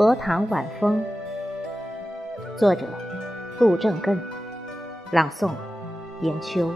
荷塘晚风，作者：陆正根，朗诵：迎秋。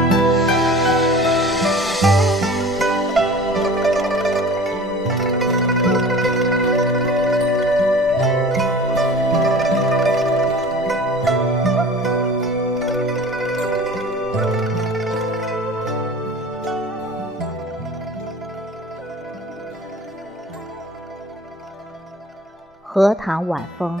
荷塘晚风，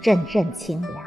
阵阵清凉。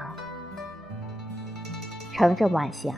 乘着晚霞，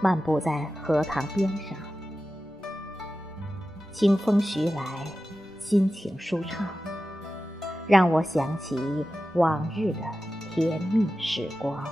漫步在荷塘边上，清风徐来，心情舒畅，让我想起往日的甜蜜时光。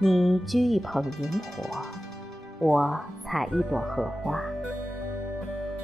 你掬一捧萤火，我采一朵荷花。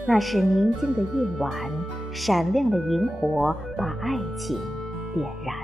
那是宁静的夜晚，闪亮的萤火把爱情点燃。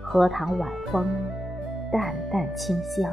荷塘晚风，淡淡清香。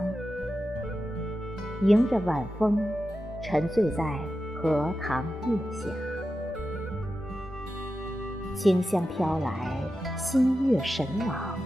迎着晚风，沉醉在荷塘月下。清香飘来，心悦神往，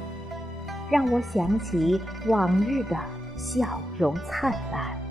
让我想起往日的笑容灿烂。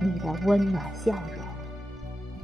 你的温暖笑容，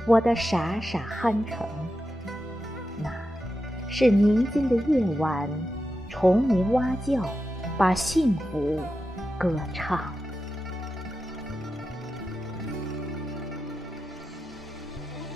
我的傻傻憨诚，那是宁静的夜晚，虫鸣蛙叫，把幸福歌唱。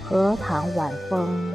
荷塘晚风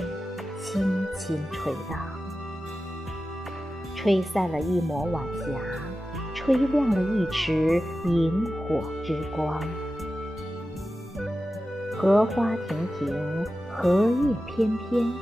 轻轻吹荡，吹散了一抹晚霞，吹亮了一池萤火之光。荷花亭亭，荷叶翩翩，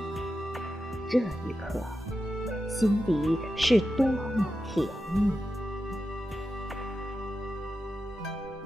这一刻，心底是多么甜蜜。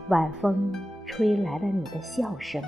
晚风吹来了你的笑声，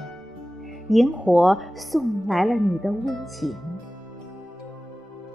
萤火送来了你的温情，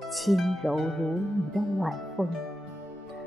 轻柔如你的晚风，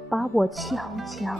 把我悄悄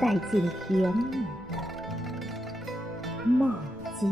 带进甜蜜的梦境。